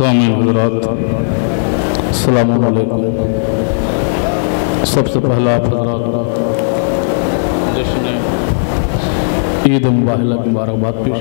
स्वामी हजरात सबसे पहला आप जश्न ईद मुबाहला मुबारकबाद पेश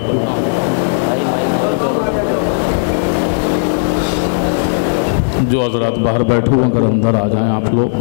जो हजरात बाहर बैठे हुए अगर अंदर आ जाएँ आप लोग।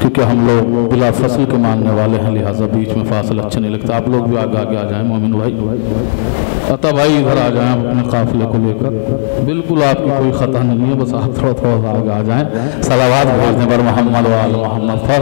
क्योंकि हम लोग बिला फ़सल के मानने वाले हैं, लिहाजा बीच में फासल अच्छा नहीं लगता। आप लोग भी आगे आगे आ जाएँ, मोमिन भाई। अतः भाई, इधर आ जाएँ अपने काफिले को लेकर। बिल्कुल आपकी कोई ख़ता नहीं है, बस आप थोड़ा थोड़ा आगे आ जाएँ। सलावाद भेजने पर मोहम्मद वाल मोहम्मद फर।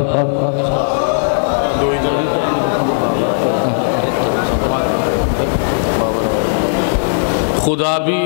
खुदा भी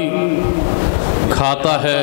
खाता है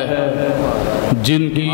जिनकी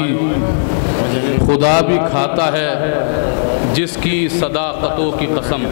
खुदा भी खाता है जिसकी सदाकतों की कसम।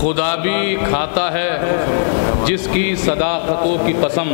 खुदा भी खाता है जिसकी सदाकतों की कसम।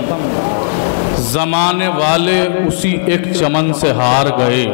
जमाने वाले उसी एक चमन से हार गए।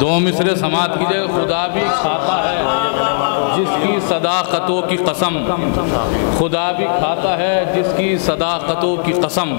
दो मिसरे समाप्त कीजिए, खुदा भी खाता है। जिसकी सदाकतों की कसम। खुदा भी खाता है जिसकी सदाकतों की कसम।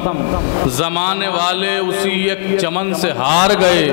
जमाने वाले उसी एक चमन से हार गए।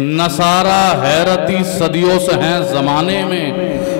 नसारा हैरती सदियों से हैं जमाने में।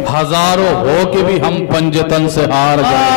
हज़ारों हो के भी हम पंजतन से हार गए।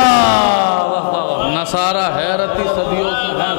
नसारा हैरती सदियों से हैं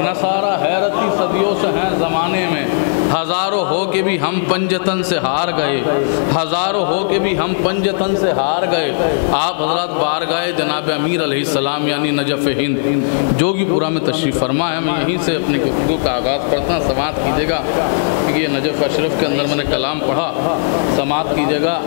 नसारा हैरती सदियों से हैं जमाने में हज़ारों हो के भी हम पंजतन से हार गए। हज़ारों हो के भी हम पंजतन से हार गए। आप हज़रत बार गए जनाब अमीर सलाम, यानी नजफ़ हिंद। जोगीपुरा में तशरीफ़ फरमा है। मैं यहीं से अपनी गुफ्तु का आगाज़ करता समात कीजिएगा, क्योंकि ये नजफ़ अशरफ के अंदर मैंने कलाम पढ़ा। समात कीजिएगा।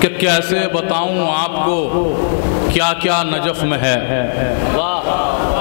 कि कैसे बताऊँ आपको क्या क्या नजफ़ में है।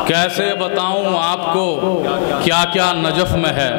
कैसे बताऊँ आपको क्या क्या नजफ में है।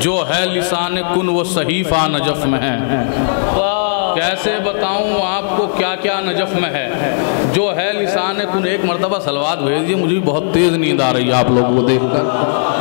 जो है लिसान कुन, वो सहीफ़ा नजफ में है। कैसे बताऊँ, आपको क्या क्या नजफ में है? जो है लिसान कुन, एक मरतबा सलवाद भेज दिए मुझे बहुत तेज़ नींद आ रही है आप लोगों को देखकर।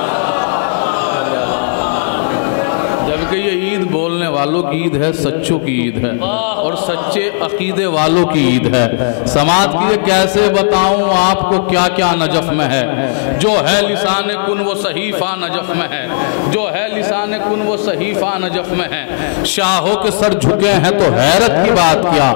जबकि ये ईद बोलने वालों की ईद है सच्चों की ईद है। और सच्चे अकीदे वालों की ईद है। समाज की कैसे बताऊँ आपको क्या क्या नजफ में है? जो है लिसान कुन वो सहीफा नजफ में है। जो है लिसान कुन वो सहीफा नजफ में है। शाहों के सर झुके हैं तो हैरत की बात क्या?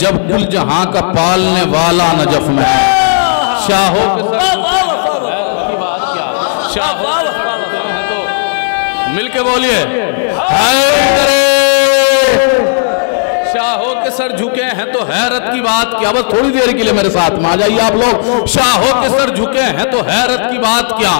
जब कुल जहाँ का पालने वाला नजफ में है। शाहों के सर हैरत की बात क्या? शाहों के झुके हैं तो मिलके बोलिए। शाहों के सर झुके हैं तो हैरत की बात क्या? बस थोड़ी देर के लिए मेरे साथ में आ जाइए आप लोग। शाहों के सर झुके हैं तो हैरत की बात क्या?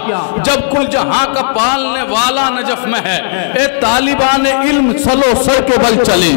जब कुल जहाँ का पालने वाला नजफ में है, ए तालिबान इल्म चलो सर के बल चले।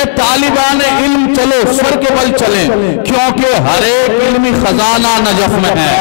ए तालिबान इल्म चलो सर के बल चले, क्योंकि हर एक इल्मी खजाना नजफ में है।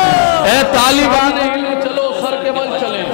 ए तालिबान इल्म चलो सर के बल चले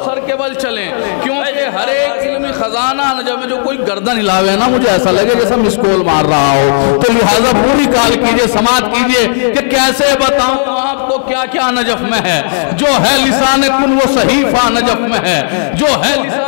सर के बल चले क्योंकि हर एक इलमी खजाना जब जो कोई गर्दन हिलावे ना, मुझे ऐसा लगे जैसा मिसकोल मार रहा हो। तो लिहाजा पूरी काल कीजिए, समाज कीजिए कि कैसे बताऊँ, आपको क्या क्या नजफ में है। जो है लिसान कुन वो सहीफा नजफ में है। जो है लिसान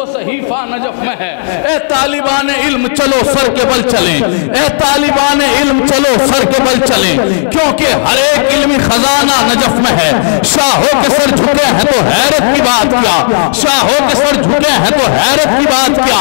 वो सहीफा नजफ में है। ए तालिबान इल्म, चलो सर के बल चले। ए तालिबान इल्म, चलो सर के बल चले। क्योंकि हर एक इल्मी खजाना नजफ में है। शाहों के सर झुके हैं तो हैरत की बात क्या? शाहों के सर झुके हैं तो हैरत की बात क्या?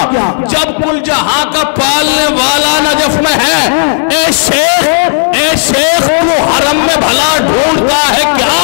जब कुल जहाँ का पालने वाला नजफ में है, ए शेख ए शेख, तू हरम में भला ढूंढता है क्या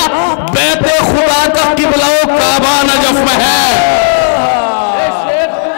बैते खुदा का किबला काबा नजफ में है ए शेख तू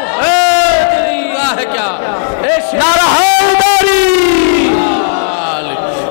है क्या ए नारा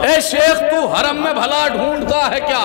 ए शेख तू हरम में भला ढूंढता है क्या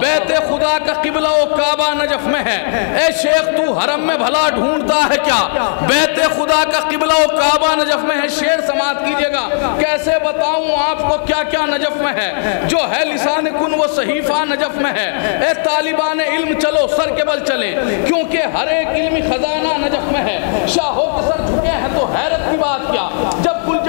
बैते खुदा का किबला काबा नजफ में है। ए शेख, तू हरम में भला ढूंढता है क्या? बैते खुदा का किबला और काबा नजफ में है। शेर समात कीजिएगा। कैसे बताऊँ आपको क्या क्या नजफ में है? जो है लिसान कुन, वो सहीफा नजफ में है। ए तालिबान इल्म चलो, सर के बल चले। क्योंकि हर एक इल्मी खजाना नजफ में है। शाहों के सर झुके हैं तो हैरत की बात क्या? जब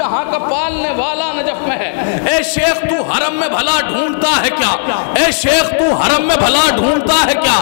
जहाँ का पालने वाला नजफ में है। ए शेख, तू हरम में भला ढूंढता है क्या? ए शेख, तू हरम में भला ढूंढता है क्या?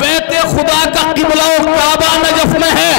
बैते खुदा का किबला काबा नजफ में है।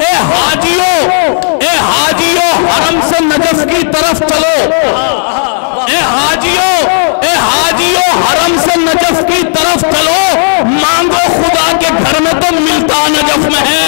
ए हाजियो ए हाजियो, हरम से नजफ की तरफ़ चलो। ए हाजियो ए हाजियो, हरम से नजफ की तरफ़ चलो। मांगो खुदा के घर में तो मिलता नजफ में है।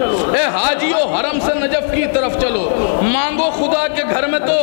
ए हाजियो हरम से नजफ की तरफ़ चलो। मांगो खुदा के घर में तो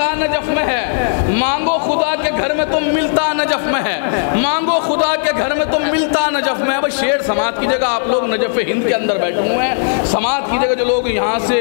मिलता नजफ में है। मांगो खुदा के घर में तो मिलता नजफ में है। मांगो खुदा के घर में तो मिलता नजफ में है। भाई शेर समाज की जगह आप लोग नजफ हिंद के अंदर बैठे हुए हैं। समाज की जगह जो लोग यहाँ से,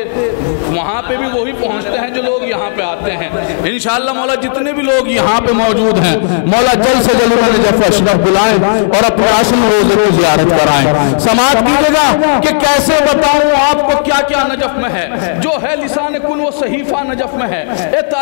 वहाँ पे भी वही पहुँचते हैं जो लोग यहाँ पे आते हैं। इन मौला जितने भी लोग यहाँ पे मौजूद हैं, मौला जल्द से जल्द नजफ अशरफ बुलाएँ और अपने आसन रोज़े की जियारत कराएँ। समाज की जगह कि कैसे बताऊँ आपको क्या क्या नजफ में है। जो है लिसान कुल वो सहीफा नजफ में है।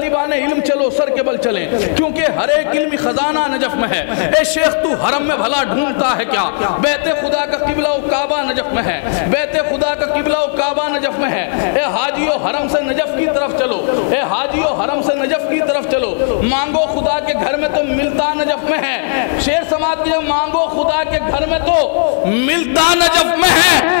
तालिबान इल्म चलो, सर के बल चले। क्योंकि हर एक इल्मी खजाना नजफ में है। ए शेख, तू हरम में भला ढूंढता है क्या? बेते खुदा का किबला काबा नजफ में है। बेते खुदा का किबला काबा नजफ में है। ए हाजियो हरम से नजफ की तरफ़ चलो। ए हाजियो हरम से नजफ की तरफ़ चलो। मांगो खुदा के घर में तो मिलता नजफ में है। शेर समाज मांगो खुदा के घर में तो मिलता नजफ में है।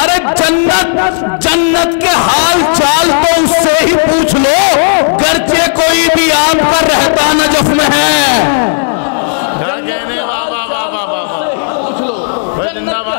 अरे जन्नत जन्नत। के हाल चाल तो उससे ही पूछ लो। गर्चे कोई भी आपका रहता नजफ में है।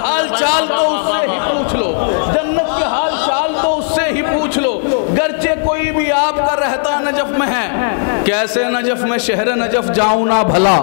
हाल चाल तो उससे ही पूछ लो। जन्नत के हाल चाल तो उससे ही पूछ लो। गर्चे कोई भी आपका रहता नजफ में है। कैसे नजफ में शहर नजफ जाऊँ ना भला?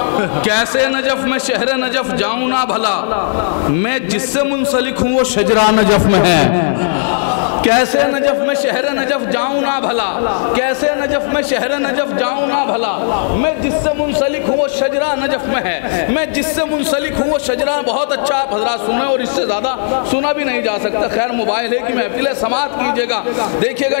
कैसे नजफ, में शहर नजफ जाऊँ ना भला? मैं जिससे मुंसलिक हूँ, वो शजरा नजफ में है। कैसे नजफ में शहर नजफ जाऊँ ना भला? कैसे नजफ में शहर नजफ जाऊँ ना भला? मैं जिससे मुंसलिक हूँ, वो शजरा नजफ में है। मैं जिससे मुंसलिक हूँ, वो शजरा बहुत अच्छा आप हजरा सुने और इससे ज़्यादा सुना भी नहीं जा सकता। खैर, मोबाइल है कि महफिल समात कीजिएगा। देखिएगा,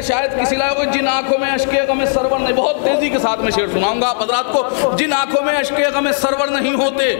शायद किसी लायक जिन आँखों में अशके गमे सरवर नहीं। बहुत तेज़ी के साथ में शेर सुनाऊँगा आप हजरात को। जिन आँखों में अशके गमे सरवर नहीं होते।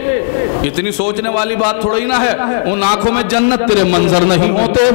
इतनी सोचने वाली बात थोड़ी ना है। उन आँखों में जन्नत तेरे मंजर नहीं होते।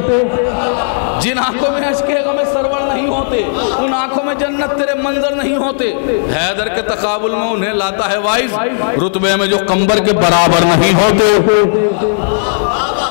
जिन आँखों में अशके गमे सरवर नहीं होते, उन आँखों में जन्नत तेरे मंजर नहीं होते। हैदर के तकाबुल में उन्हें लाता है वाइज, रुतबे में जो कंबर के बराबर नहीं होते।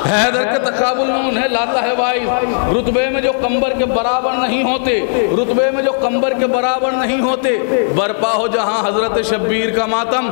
हैदर के तकाबुल में उन्हें लाता है वाइज, रुतबे में जो कंबर के बराबर नहीं होते, रुतबे में जो कंबर के बराबर नहीं होते। बरपा हो जहाँ हज़रत शब्बीर का मातम,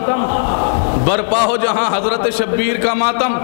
बरपा हो जहाँ हज़रत शब्बीर का मातम,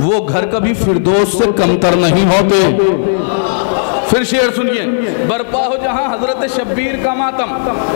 वो घर कभी फिरदोस से कमतर नहीं होते। फिर शेर सुनिए। बरपा हो जहाँ हज़रत शब्बीर का मातम,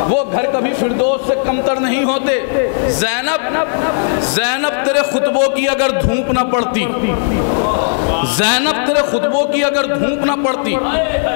वो घर कभी फिरदोस से कमतर नहीं होते। जैनब जैनब तेरे खुतबों की अगर धूप ना पड़ती। जैनब तेरे खुतबों की अगर धूप ना पड़ती,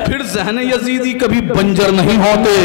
फिर जहन यजीदी कभी बंजर नहीं होते।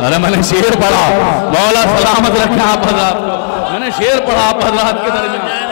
अरे मैंने शेर पढ़ा, मौला सलामत रखे आप हजरात। मैंने शेर पढ़ा आप हजरात के दरमियान।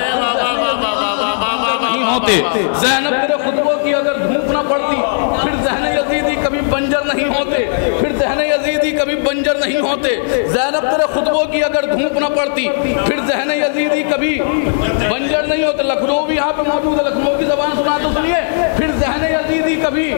नहीं होते जैनब तेरे खुतबों की अगर धूप ना पड़ती फिर जहन यजीदी कभी बंजर नहीं होते। फिर जहन यजीदी कभी बंजर नहीं होते। जैनब तेरे खुतबों की अगर धूप ना पड़ती फिर जहन यजीदी कभी बंजर नहीं होते। लखनऊ भी यहाँ पे मौजूद है। लखनऊ की जबान सुना तो सुनिए। फिर जहन यजीदी कभी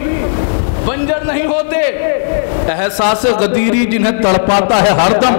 बंजर नहीं होते। एहसास गदीरी जिन्हें तड़पाता है हरदम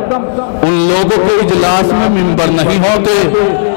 उन लोगों को इजलास में मिंबर नहीं होते।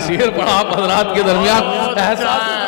शेर पढ़ा हजरात के दरमियान एहसास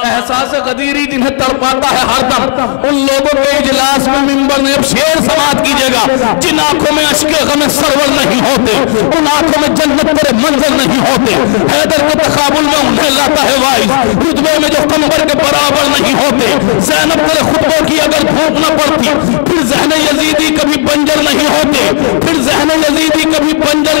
एहसास गदीरी जिन्हें तड़पाता है हरदम उन लोगों के इजलास में मिंबर ने शेर समात कीजिएगा जिन आँखों में अशके गम सरवर नहीं होते, उन आँखों में जन्नत तेरे मंजर नहीं होते, हैदर के तकाबुल में उन्हें लाता है वाइज। रुतबे में जो कंबर के बराबर नहीं होते, जैनब तेरे खुतबों की अगर धूप न पड़ती, फिर जहन यजीदी कभी बंजर नहीं होते, फिर जहन यजीदी कभी बंजर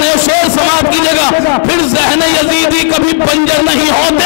नहीं, शेर समात कीजिएगा फिर जहन यजीदी कभी बंजर नहीं होते।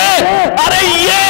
अरे ये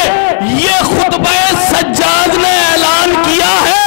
ये खुतबे सज्जाद ने ऐलान किया है,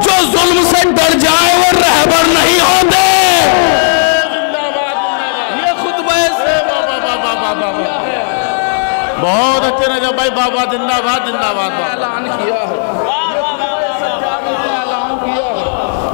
जो जुल्म से डर जाए वो रहबर नहीं होते। बहुत अच्छे नजब भाई बाबा, जिंदाबाद जिंदाबाद ऐलान किया है।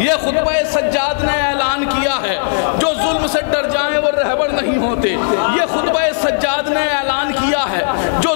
ये खुतबा सज्जाद ने ऐलान किया है, जो जुल्म से डर जाए वो रहबर नहीं होते। ये खुतबा सज्जाद ने ऐलान किया है जो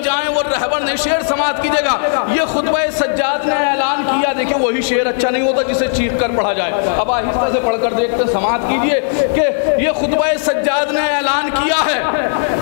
से जाए, वो रहबर नहीं शेर समाज कीजिएगा। ये खुतबा सज्जाद ने ऐलान किया। देखिए, वही शेर अच्छा नहीं होता जिसे चीख कर पढ़ा जाए। अब आहिस्ता से पढ़कर देखते समाज कीजिए कि ये खुतबा सज्जाद ने ऐलान किया है।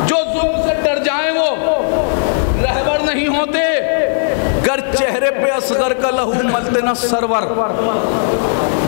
जो जुल्म से डर जाए, वो रहबर नहीं होते। गर चेहरे पे असगर का लहू मलते न सरवर।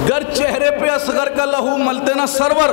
गर चेहरे पे असगर का लहू मलते न सरवर।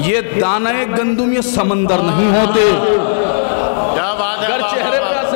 ये दाने गंदुम ये समंदर नहीं होते क्या बात है गर चेहरे पे अस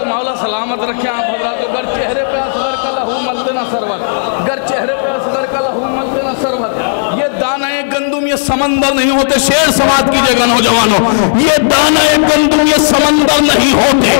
सलामत रखे आप हजरात को गर चेहरे पे असगर का लहू मलते न सरवर गर चेहरे पे असगर का लहू मलते न सरवर ये दाने गंदुम, ये समंदर नहीं होते, शेर समाज कीजिएगा नौजवानों। ये दाने गंदुम, ये समंदर नहीं होते।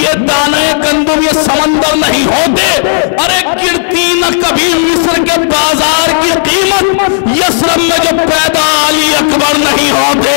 ये दाने गंदुम, ये समंदर नहीं होते। अरे गिरती न कभी मिस्र के बाज़ार की कीमत यसरम में जो पैदा अली अकबर नहीं होते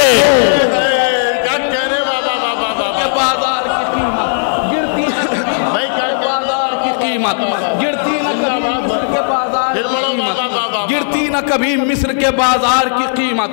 क्या कह रहे बाबा बाबा बाबा के बाज़ार की कीमत गिरती न कभी भाई क्या के बाज़ार की कीमत गिरती न कभी मिस्र के बाज़ार फिर की बोलो बाबा कीमत बाबा गिरती न कभी मिस्र के बाज़ार की कीमत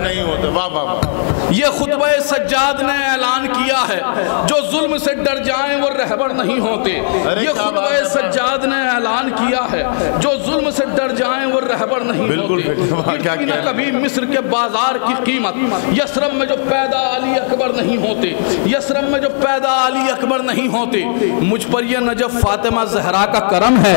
नहीं होते। वाह वाह। ये खुतब सज्जाद ने ऐलान किया है जो जुल्म से डर जाएँ वो रहबर नहीं होते ये खुतबा। सज्जाद ने ऐलान किया है जो जुल्म से डर जाएँ वो रहबर नहीं बिल्कुल, होते बिल्कुल, वाह, क्या गिरती न कह रहे हैं। कभी मिस्र के बाज़ार की कीमत यसरम में जो पैदा अली अकबर नहीं होते यसरम में जो पैदा अली अकबर नहीं होते मुझ पर यह नजब फातिमा जहरा का करम है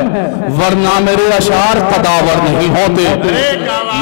वरना मेरे अशार कदावर नहीं होते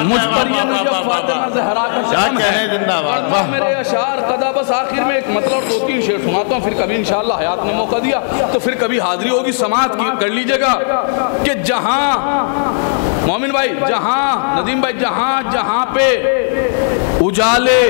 मुझ पर यह नजब फातिमा जहरा का करम है। मेरे अशार कदा बस आखिर में एक मतलब दो तीन शेर सुनाता हूँ फिर कभी इंशाल्लाह हयात ने मौका दिया तो फिर कभी हाजिरी होगी समाज की कर लीजिएगा कि जहाँ मोमिन भाई जहाँ नदीम भाई जहाँ जहाँ पे उजाले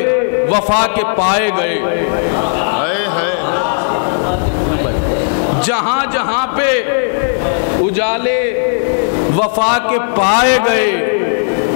वफा के पाए गए। जहाँ जहाँ पे उजाले वफा के पाए गए।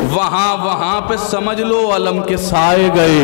वहाँ वहाँ पे समझ लो, अलम के साए गए।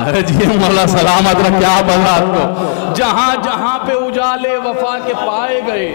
अरे जी, मौला सलामत रखे आप हजरात को जहाँ जहाँ पे उजाले वफा के पाए गए,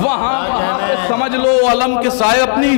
वहाँ पे समझ लो, अलम के साए। अपनी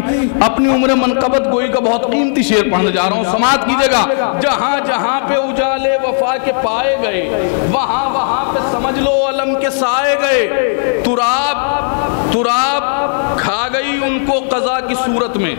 अपनी उम्र मनकबत गोई का बहुत कीमती शेर पढ़ने जा रहा हूँ समात कीजिएगा। जहाँ जहाँ पे उजाले वफा के पाए गए, वहाँ वहाँ पे समझ लो, अलम के साए गए। तुराब तुराब खा गई उनको कजा की सूरत में।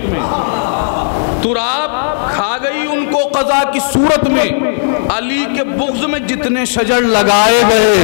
तुराब खा गई उनको कजा की सूरत में। अली के बुग्ज में जितने शजर लगाए गए।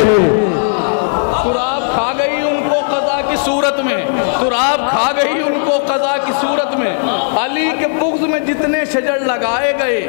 तुराब खा गई उनको कजा की सूरत में। तुराब खा गई उनको कजा की सूरत में। अली के बुग्ज में जितने शजर लगाए गए।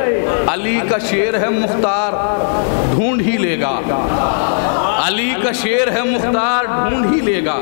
अली का शेर है मुख्तार, ढूंढ ही लेगा। अली का शेर है मुख्तार, ढूंढ ही लेगा।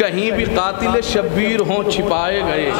कहीं भी कातिल शब्बीर हों छिपाए गए।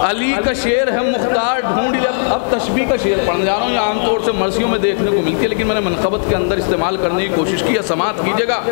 अली का शेर है मुख्तार, ढूंढ लिया। अब तशबी का शेर पढ़ने जा रहा हूँ, ये आमतौर से मरसियों में देखने को मिलती है, लेकिन मैंने मनकबत के अंदर इस्तेमाल करने की कोशिश की है। समात कीजिएगा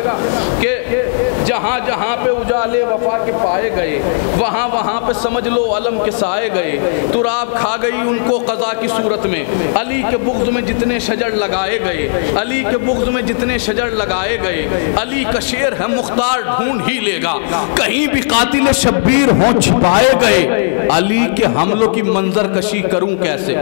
कि जहाँ जहाँ पे उजाले वफा के पाए गए, वहाँ वहाँ पे समझ लो अलम के साए गए, तुराब खा गई उनको कज़ा की सूरत में। अली के बुग्ज में जितने शजर लगाए गए, अली के बुग्ज में जितने शजर लगाए गए, अली का शेर है मुख्तार, ढूंढ ही लेगा। कहीं भी कातिल शब्बीर हों छिपाए गए, अली के हमलों की मंजर कशी करूँ कैसे?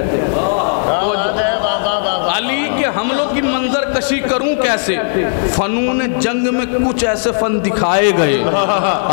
अली के हमलों की मंजर कशी करूँ कैसे? फनून जंग में कुछ ऐसे फन दिखाए गए।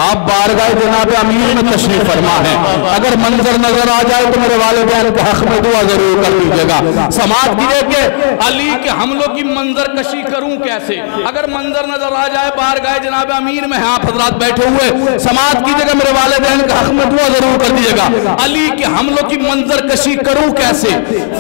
आप बारगाह जनाब अमीर में तशरीफ़ फरमा है। अगर मंजर नज़र आ जाए तो मेरे वालिदैन के हक में दुआ ज़रूर कर दीजिएगा। समाज कि अली के हमलों की मंजर कशी करूँ कैसे? अगर मंजर नज़र आ जाए, बारगाह जनाब अमीर में आप हजरात बैठे हुए, समाज कीजिएगा मेरे वालिदैन के हक में दुआ ज़रूर कर दीजिएगा। अली के हमलों की मंजर कशी करूँ कैसे?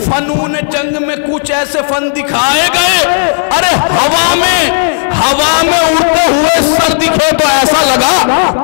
फनून जंग में कुछ ऐसे फन दिखाए गए अरे हवा में हवा में उड़ते हुए सर दिखे तो ऐसा लगा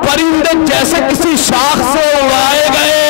परिंदे जैसे किसी शाख से उड़ाए गए।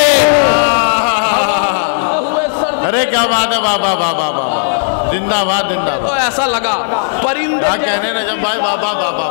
अरे क्या बात है बाबा बाबा बाबा जिंदाबाद तो जिंदाबाद ऐसा लगा परिंदे जैसे कहने नजब भाई बाबा बाबा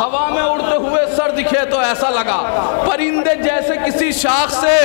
हवा में उड़ते हुए सर दिखे तो ऐसा लगा परिंदे जैसे किसी शाख से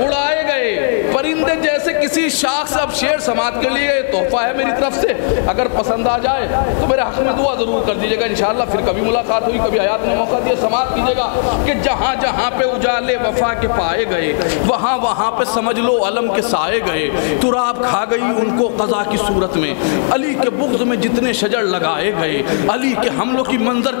उड़ाए गए परिंदे जैसे किसी किसी शाख अब शेर समाज के लिए तोहफा है मेरी तरफ़ से। अगर पसंद आ जाए तो मेरे हक में दुआ ज़रूर कर दीजिएगा, इंशाल्लाह। फिर कभी मुलाकात हुई, कभी हयात में मौका दिया समाज कीजिएगा कि जहाँ जहाँ पे उजाले वफा के पाए गए, वहाँ वहाँ पे समझ लो अलम के साए गए। तुराब खा गई उनको कज़ा की सूरत में। अली के बुग्ज में जितने शजर लगाए गए, अली के हमलों की मंजर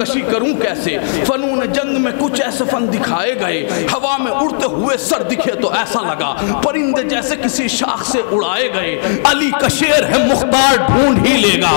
कशी करूँ कैसे? फनून जंग में कुछ ऐसे फन दिखाए गए। हवा में उड़ते हुए सर दिखे तो ऐसा लगा। परिंदे जैसे किसी शाख से उड़ाए गए। अली का शेर है मुख्तार, ढूंढ ही लेगा।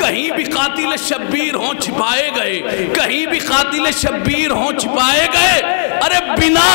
कहीं भी कातिल शब्बीर हो छिपाए गए। कहीं भी कातिल शब्बीर हो छिपाए गए। अरे बिना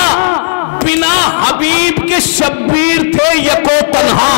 बिना हबीब के शब्बीर थे यको तन्हा।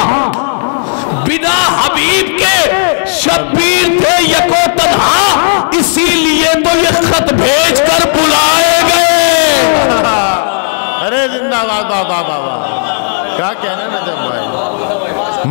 बिना हबीब के शब्बीर थे यको तन्हा। इसीलिए तो ये खत भेज कर बुलाए गए। अरे जिंदाबाद, वाह वाह क्या कहना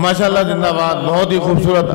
माशाल्लाह जिंदाबाद, बहुत ही खूबसूरत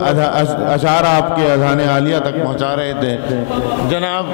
अशारा आपके अजान आलिया तक पहुँचा रहे थे। जनाब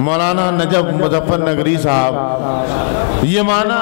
मौलाना नजब मुजफ्फर नगरी साहब, ये माना